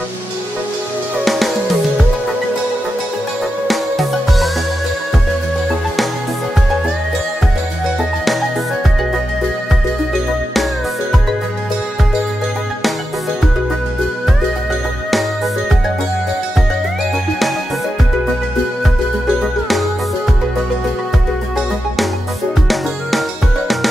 Música